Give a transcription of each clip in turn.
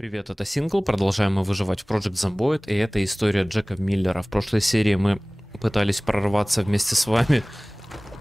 Привет, это Сингл, продолжаем мы выживать в Project Zomboid, и это история Джека Миллера. В прошлой серии мы пытались прорваться вместе с вами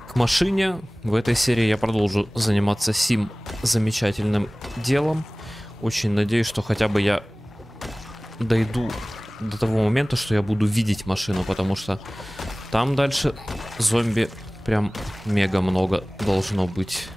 к машине. В этой серии я продолжу заниматься сим замечательным делом. Очень надеюсь, что хотя бы я дойду до того момента, что я буду видеть машину, потому что там дальше зомби прям мега много должно быть.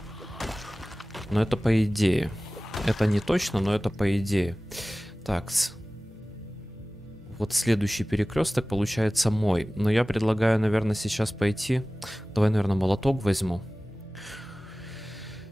Но это по идее. Это не точно, но это по идее. Так. Вот следующий перекресток получается мой. Но я предлагаю, наверное, сейчас пойти. Давай, наверное, молоток возьму.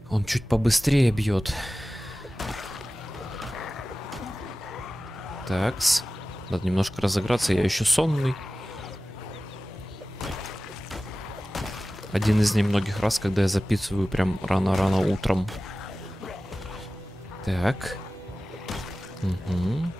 Он чуть побыстрее бьет. Такс. Надо немножко разыграться, я еще сонный. Один из немногих раз, когда я записываю прям рано-рано утром. Так. Угу.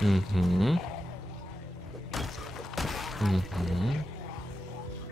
Угу. Угу.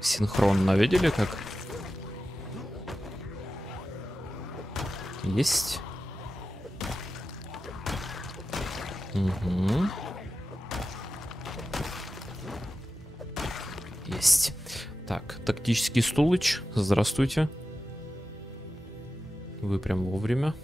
Синхронно видели как? Есть. Угу. Тактический стулыч. Здравствуйте. Вы прям вовремя.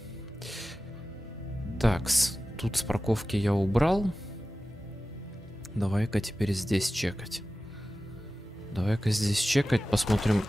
Так, тут с парковки я убрал. Давай-ка теперь здесь чекать. Давай-ка здесь чекать, посмотрим,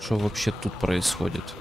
что вообще тут происходит.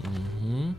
Угу.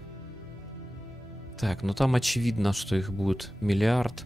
Так, ну там очевидно, что их будет миллиард.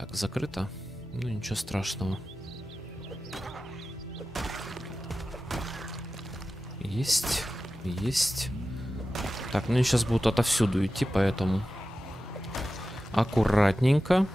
Так, закрыто. Ну, ничего страшного. Есть. Есть. Так, ну они сейчас будут отовсюду идти, поэтому... Аккуратненько.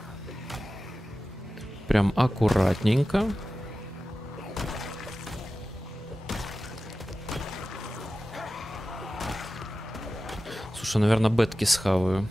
Прям аккуратненько. Слушай, наверное, бетки схаваю.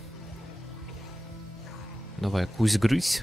Давай, кусь-грысь.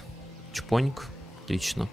Чпоник. Отлично.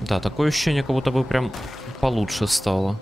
Да, такое ощущение, как будто бы прям получше стало.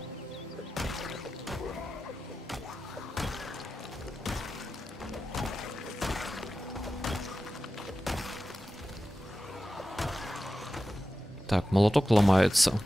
Так, молоток ломается.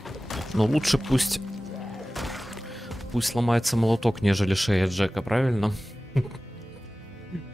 Но лучше пусть Пусть сломается молоток, нежели шея Джека, правильно?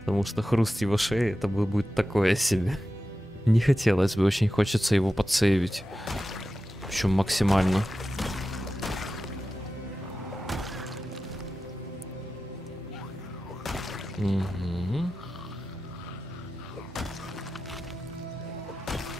Потому что хруст его шеи, это будет такое себе. Не хотелось бы, очень хочется его подсейвить. Причем максимально. Угу.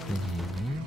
Угу.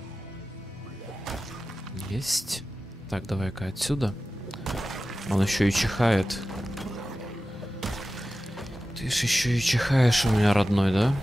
Есть. Так, давай-ка отсюда. Он еще и чихает. Ты ж еще и чихаешь у меня, родной, да?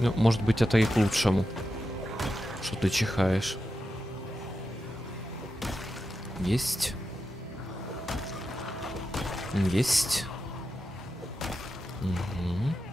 Ну, может быть, это и к лучшему, что ты чихаешь. Есть. Есть. Угу.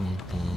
Угу.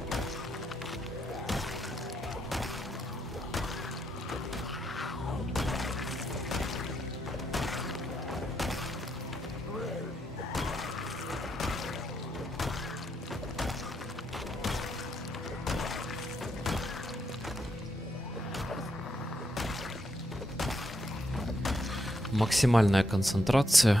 Максимальная концентрация.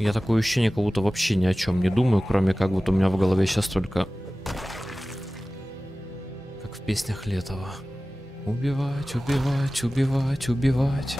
Я такое ощущение, как будто вообще ни о чем не думаю, кроме как вот у меня в голове сейчас только... Как в песнях Летова. Убивать, убивать, убивать, убивать.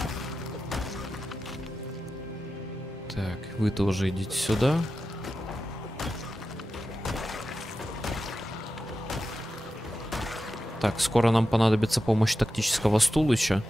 Так, вы тоже идите сюда. Так, скоро нам понадобится помощь тактического стулыча.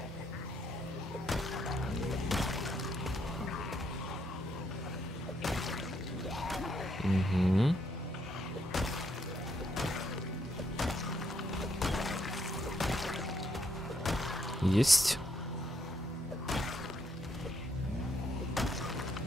Есть.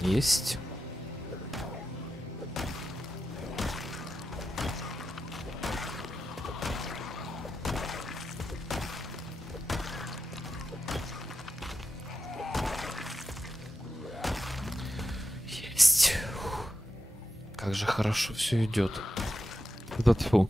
Есть. Есть. Фух. Как же хорошо все идет. Да тьфу.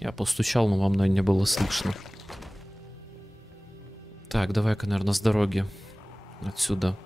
Я постучал, но вам наверное, не было слышно. Так, давай-ка, наверное, с дороги. Отсюда.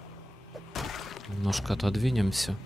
Немножко отодвинемся.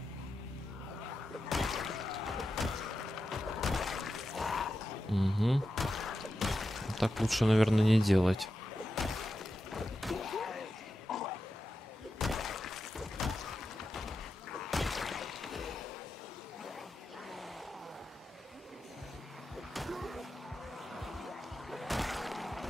Угу. Так лучше, наверное, не делать.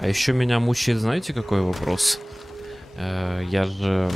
А еще меня мучает, знаете, какой вопрос? Э, я же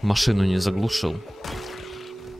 машину не заглушил.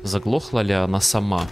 Заглохла ли она сама,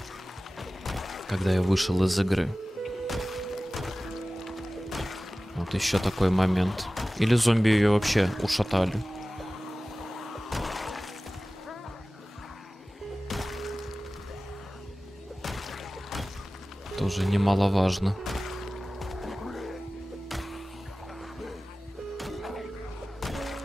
когда я вышел из игры? Вот еще такой момент. Или зомби ее вообще ушатали? Тоже немаловажно.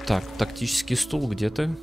Так, тактический стул, где ты?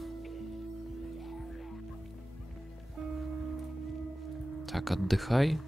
Так, отдыхай.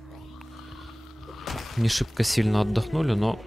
Не шибко сильно отдохнули, но...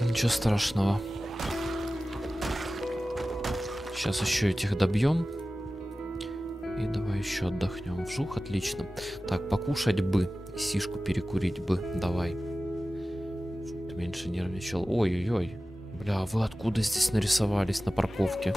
Ничего страшного. Сейчас еще этих добьем. И давай еще отдохнем. Вжух, отлично. Так, покушать бы. Сишку перекурить бы. Давай. Ты меньше нервничал. Ой-ой-ой. Бля, вы откуда здесь нарисовались на парковке?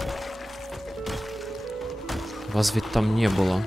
Вас ведь там не было.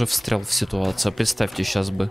Вот же встрял в ситуацию. Представьте, сейчас бы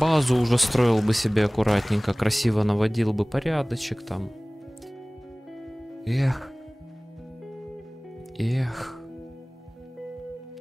базу уже строил бы себе аккуратненько, красиво наводил бы порядочек там. Эх. Эх.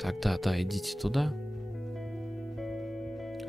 Так, да, да, идите туда.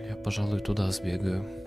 Я, пожалуй, туда сбегаю.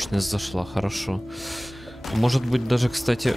Прочность зашла, хорошо. Может быть, даже, кстати,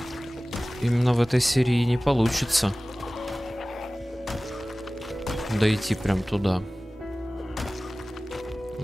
именно в этой серии не получится дойти прям туда.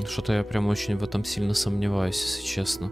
Что-то я прям очень в этом сильно сомневаюсь, если честно.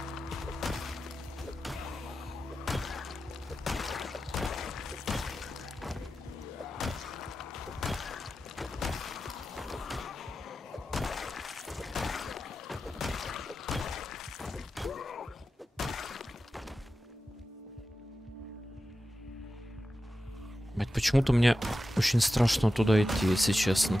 Почему-то мне очень страшно туда идти, если честно.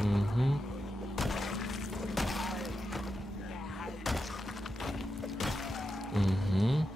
Мгм. Мгм.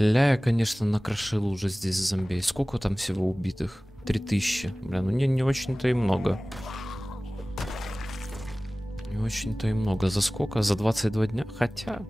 Ля, я, конечно, накрошил уже здесь зомби. Сколько там всего убитых? 3000. Бля, ну не, не очень-то и много. Не очень-то и много. За сколько? За 22 дня? Хотя...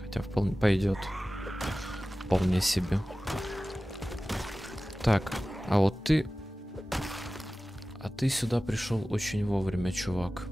Хотя вполне пойдет. Вполне себе. Так, а вот ты... А ты сюда пришел очень вовремя, чувак.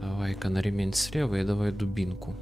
Давай-ка на ремень слева и давай дубинку.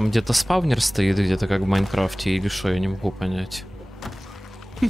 Там где-то спавнер стоит, где-то как в Майнкрафте, или что, я не могу понять.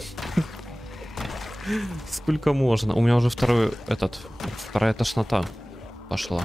Сколько можно? У меня уже второй, этот, вторая тошнота пошла.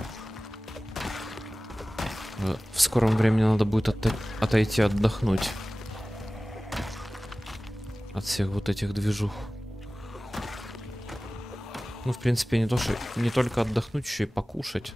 В скором времени надо будет от отойти отдохнуть. От всех вот этих движух. Ну, в принципе, не то, что не только отдохнуть, еще и покушать.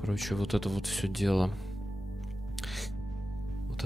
Короче, вот это вот все дело.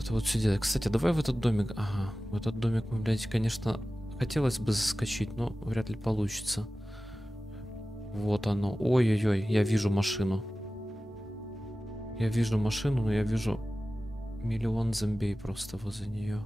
Это вот все дело. Кстати, давай в этот домик. Ага, в этот домик мы, блядь, конечно, хотелось бы заскочить, но вряд ли получится. Вот оно. Ой-ой-ой, я вижу машину. Я вижу машину, но я вижу миллион зомбей просто возле нее.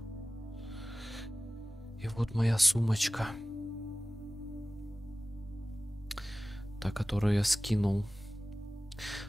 И вот моя сумочка. Та, которую я скинул.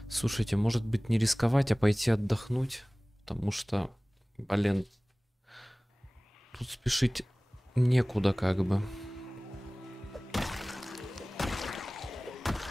Слушайте, может быть не рисковать, а пойти отдохнуть? Потому что, блин, тут спешить некуда как бы.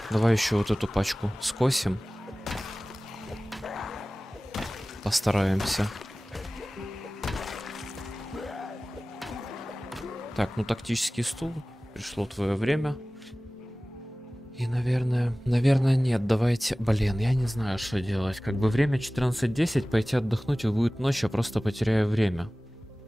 Давай еще вот эту пачку скосим. Постараемся. Так, ну тактический стул. Пришло твое время. И, наверное, наверное, нет, давайте... Блин, я не знаю, что делать. Как бы время 14.10, пойти отдохнуть и будет ночь, я просто потеряю время.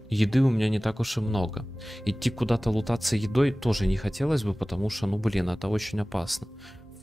Еды у меня не так уж и много. Идти куда-то лутаться едой тоже не хотелось бы, потому что, ну блин, это очень опасно.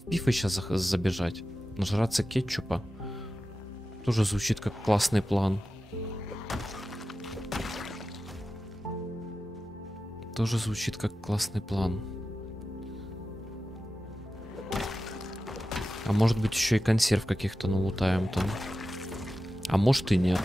В пифы сейчас забежать, нажраться кетчупа. Тоже звучит как классный план. Тоже звучит как классный план. А может быть еще и консерв каких-то налутаем там. А может и нет.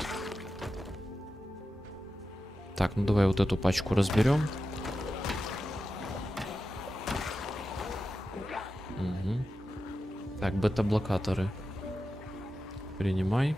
Так, ну давай вот эту пачку разберем. Угу. Так, бета-блокаторы. Принимай.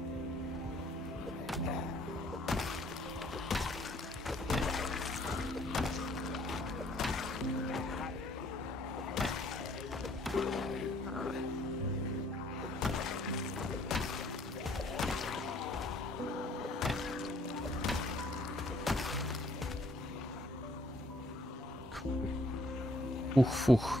Фух-фух.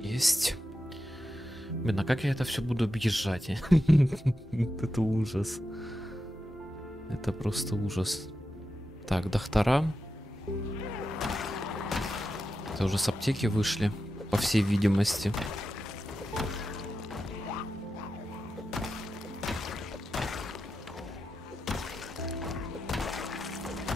Есть. Блин, а как я это все буду объезжать? Это ужас. Это просто ужас. Так, доктора. Это уже с аптеки вышли, по всей видимости.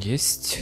Есть.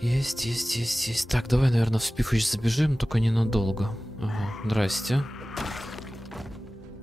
Есть, есть, есть, есть. Так, давай, наверное, в спифыч забежим, только ненадолго. Ага, здрасте.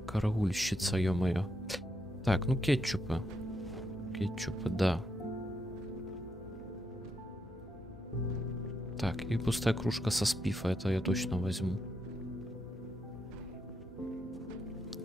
Караульщица, ё-моё. Так, ну кетчупы. Кетчупы, да. Так, и пустая кружка со спифа, это я точно возьму.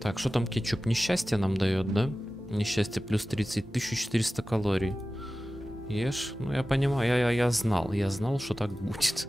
Так, что там кетчуп? Несчастье нам дает, да? Несчастье плюс 30, 1400 калорий. Ешь? Ну, я понимаю, я, я, я знал, я знал, что так будет.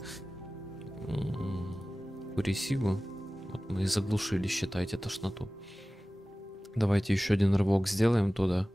М-м-м. Курисигу. Вот мы и заглушили, считайте, тошноту. Давайте еще один рывок сделаем туда.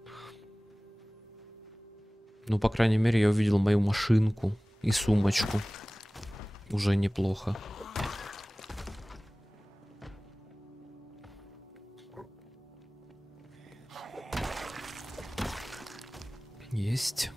Ну, по крайней мере, я увидел мою машинку и сумочку. Уже неплохо. Есть.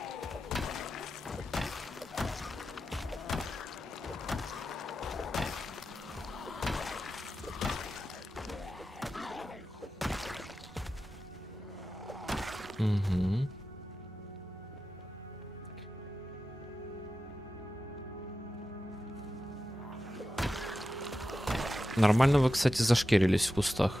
Нормально вы, кстати, зашкерились в кустах.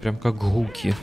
Прям как гуки.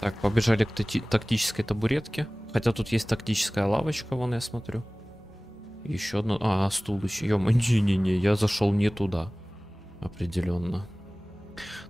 Так, побежали к тактической табуретке. Хотя тут есть тактическая лавочка, вон я смотрю. Еще одно... А, стул еще. ё Не-не-не, я зашел не туда. Определенно.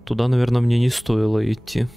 Туда, наверное, мне не стоило идти.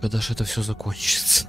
Когда же это все закончится?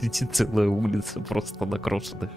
Эти целая улица просто накрошенная.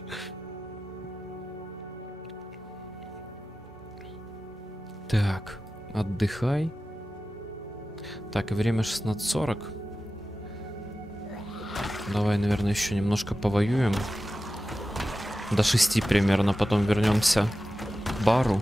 Так, отдыхай. Так, и время 16.40. Давай, наверное, еще немножко повоюем. До 6 примерно, потом вернемся к бару.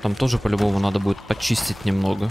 Там тоже по-любому надо будет почистить немного.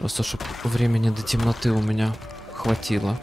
Просто чтобы времени до темноты у меня хватило.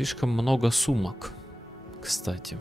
Слишком много сумок, кстати.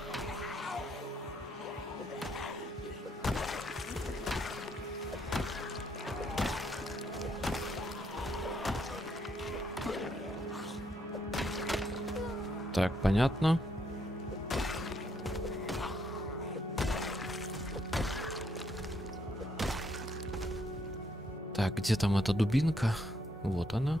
Эта дубинка? Вот она.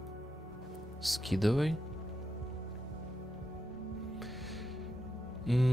Скидывай.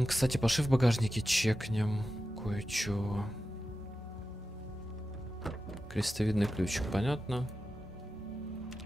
Кстати, пошли в багажнике чекнем кое-что. Крестовидный ключик, понятно.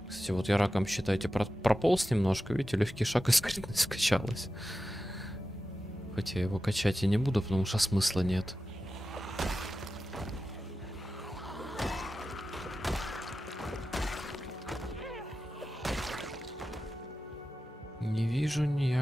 Кстати, вот я раком, считайте, прополз немножко. Видите, легкий шаг и скрытность скачалась. Хотя я его качать и не буду, потому что смысла нет.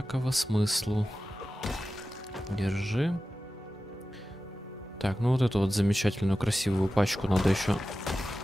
Вижу никакого смысла. Держи. Так, ну вот эту вот замечательную красивую пачку надо еще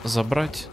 забрать.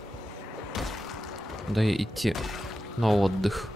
Да и идти на отдых.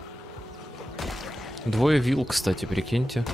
Двое вил, кстати, прикиньте.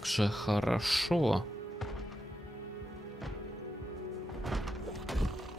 Как же хорошо.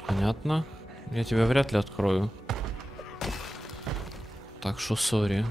Понятно. Я тебя вряд ли открою. Так что сори.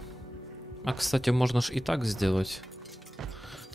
А, кстати, можно ж и так сделать.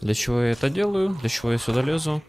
Для чего я это делаю? Для чего я сюда лезу?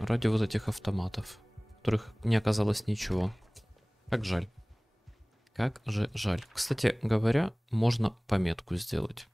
Ради вот этих автоматов, в которых не оказалось ничего. Как жаль. Как же жаль. Кстати говоря, можно пометку сделать.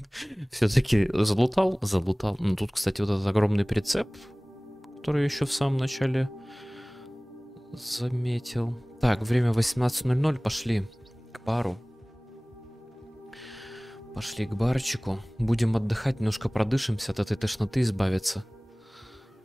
Все-таки залутал, залутал. Ну, тут, кстати, вот этот огромный прицеп, который еще в самом начале заметил. Так, время 18.00, пошли к бару. Пошли к барчику. Будем отдыхать, немножко продышимся, от этой тошноты избавиться.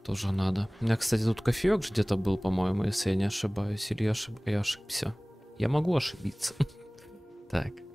Тоже надо. У меня, кстати, тут кофеек где-то был, по-моему, если я не ошибаюсь. Или я, ошиб... я ошибся. Я могу ошибиться. так.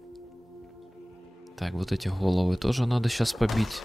Так, вот эти головы тоже надо сейчас побить.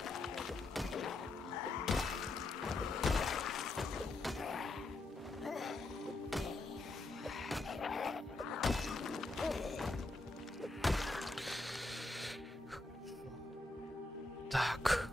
Так.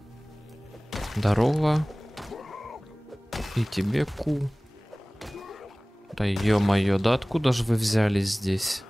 Здорово. И тебе ку. Да ё-моё, да откуда же вы взялись здесь?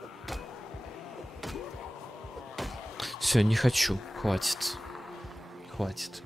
Все, не хочу. Хватит. Хватит.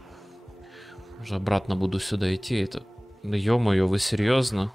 Уже обратно буду сюда идти. Это... Да ё-моё, вы серьезно?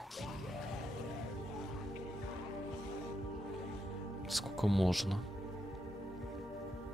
Сколько можно?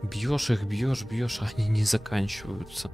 Бьешь их, бьешь, бьешь, а они не заканчиваются.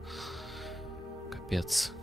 Капец.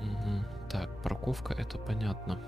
Угу. Так, парковка, это понятно.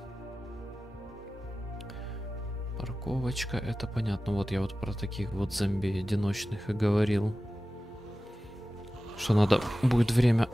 Парковочка, это понятно. Вот я вот про таких вот зомби одиночных и говорил. Что надо будет время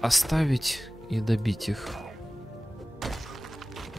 оставить и добить их.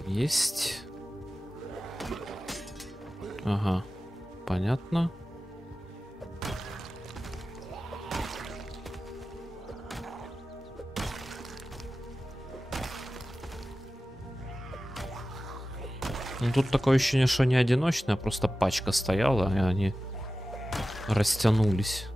Есть. Ага, понятно. Ну тут такое ощущение, что не одиночная, просто пачка стояла, и они растянулись.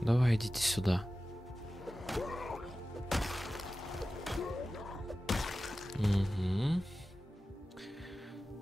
Давай, идите сюда. Угу.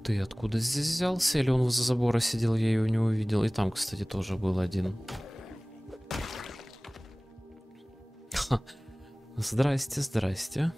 Ты откуда здесь взялся? Или он возле забора сидел, я его не увидел? И там, кстати, тоже был один. Ха. Здрасте, здрасте.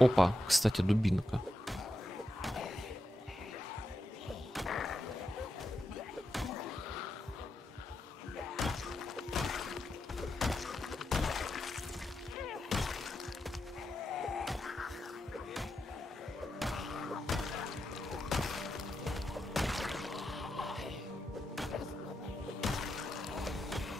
Опа, кстати, дубинка.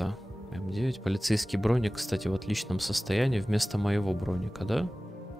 Берета. М9. Полицейский броник, кстати, в отличном состоянии. Вместо моего броника, да?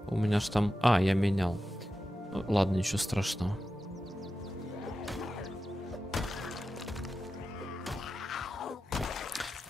У меня ж там... А, я менял. Ну, ладно, ничего страшного.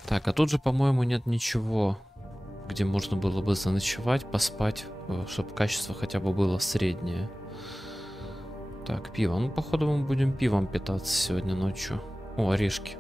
Так, а тут же, по-моему, нет ничего, где можно было бы заночевать, поспать, э, чтобы качество хотя бы было среднее. Так, пиво. Ну, походу, мы будем пивом питаться сегодня ночью. О, орешки.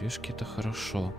Орешки это хорошо.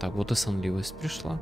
Так, вот и сонливость пришла.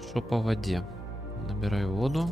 Что по воде? Набираю воду.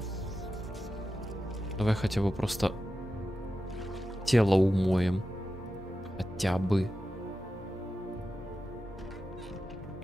Давай хотя бы просто тело умоем. Хотя бы.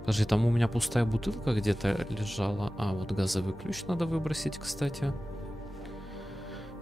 Подожди, там у меня пустая бутылка где-то лежала. А, вот газовый ключ надо выбросить, кстати.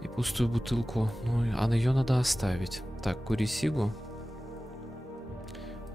И пустую бутылку. Ну, а ее надо оставить. Так, кури сигу.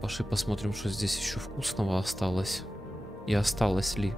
Пошли посмотрим, что здесь еще вкусного осталось. И осталось ли.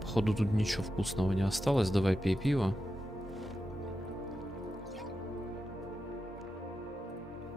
Походу тут ничего вкусного не осталось. Давай пей пиво.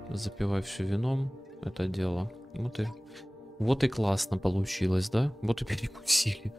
Запивай все вином. Это дело. Вот и, вот и классно получилось, да? Вот и перекусили.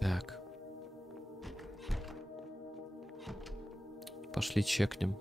Так. Пошли чекнем.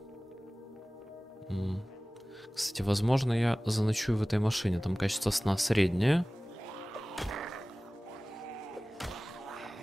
Кстати, возможно, я заночую в этой машине. Там качество сна среднее.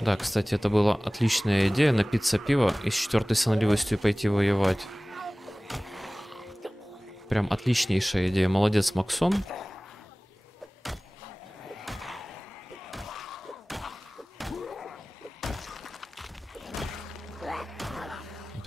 Да, кстати, это была отличная идея напиться пива и с четвертой сонливостью пойти воевать. Прям отличнейшая идея. Молодец, Максон.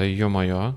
Да ё-моё?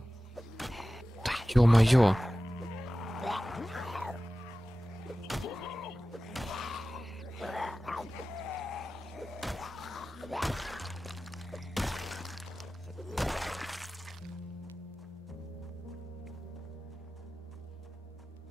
Да ё-моё.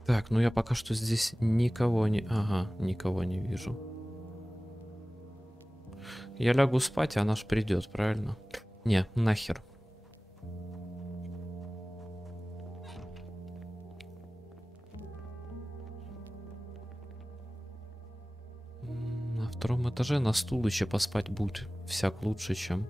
Так, ну я пока что здесь никого не... Ага, никого не вижу. Я лягу спать, а наш придет, правильно? Не, нахер. Втором этаже на стул еще поспать будет всяк лучше, чем...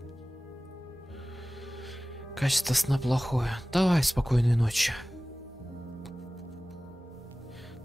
Качество сна плохое. Давай, спокойной ночи.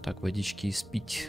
Так, водички испить.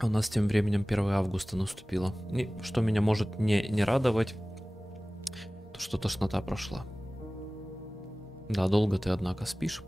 А у нас тем временем 1 августа наступило. И что меня может не, не радовать, то что тошнота прошла. Да, долго ты, однако, спишь.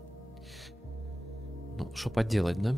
Ну, что поделать, да?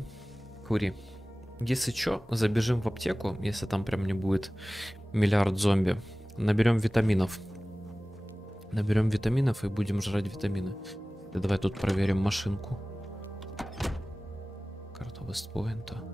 Кури. Если что, забежим в аптеку, если там прям не будет миллиард зомби. Наберем витаминов. Наберем витаминов и будем жрать витамины. Да давай тут проверим машинку. Карта Вестпоинта.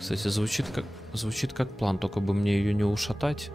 Кстати, звучит как звучит как план, только бы мне ее не ушатать.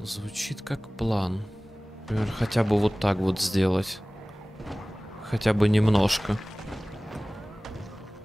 Звучит как план. Например, хотя бы вот так вот сделать. Хотя бы немножко.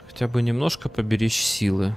Хотя бы немножко поберечь силы.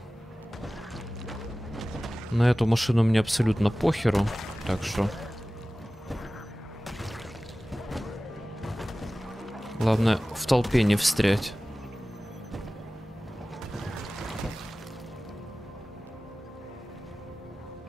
На эту машину мне абсолютно похеру. Так что... Главное, в толпе не встрять.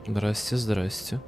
Здрасте, здрасте.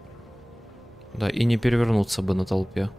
Да, и не перевернуться бы на толпе.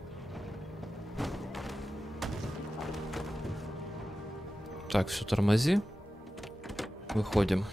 Так, все, тормози. Выходим.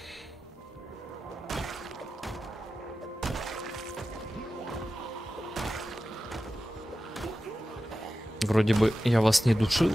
Вроде бы я вас не душил.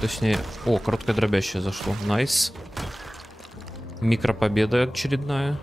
Точнее... О, короткое дробящее зашло. Nice. Микропобеда очередная.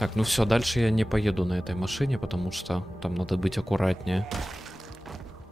Так, ну все, дальше я не поеду на этой машине, потому что там надо быть аккуратнее.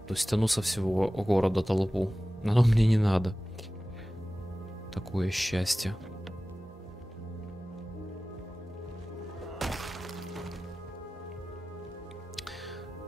То есть тяну со всего города толпу. Но мне не надо. Такое счастье.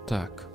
Так.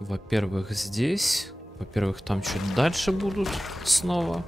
Во-первых, здесь. Во-первых, там чуть дальше будут снова.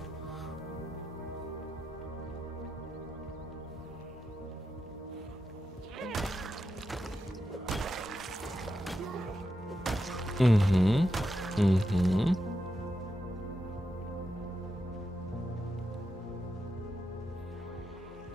Угу. Угу.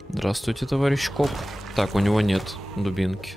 Здравствуйте, товарищ коп. Так, у него нет дубинки.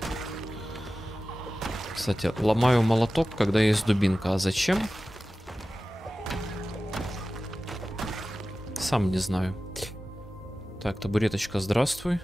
Кстати, ломаю молоток, когда есть дубинка. А зачем? Сам не знаю. Так, табуреточка, здравствуй.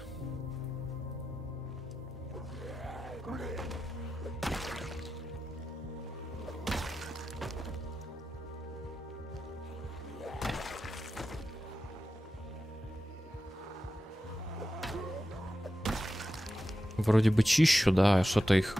Вроде бы чищу, да, что-то их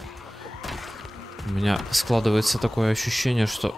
у меня складывается такое ощущение, что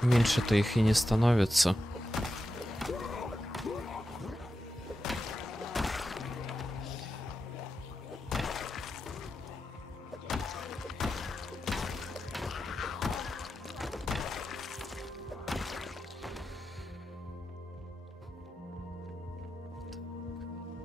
меньше-то их и не становится.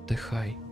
Отдыхай.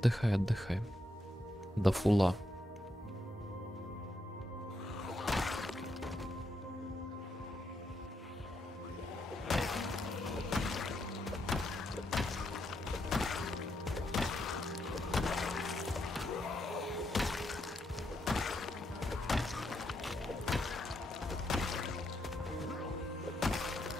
Отдыхай, отдыхай. До фула.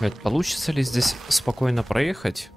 Блядь, получится ли здесь спокойно проехать?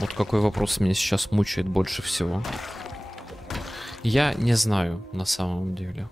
Вот какой вопрос меня сейчас мучает больше всего. Я не знаю на самом деле.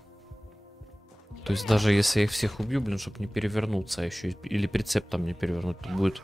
То есть даже если я их всех убью, блин, чтобы не перевернуться а еще или прицеп там не перевернуть, то будет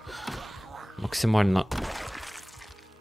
максимально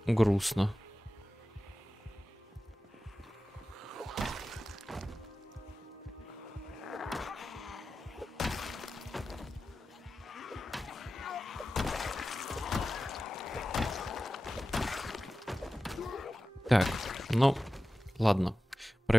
грустно.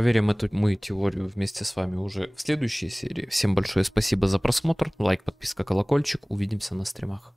Проверим эту мы теорию вместе с вами уже в следующей серии. Всем большое спасибо за просмотр. Лайк, подписка, колокольчик. Увидимся на стримах.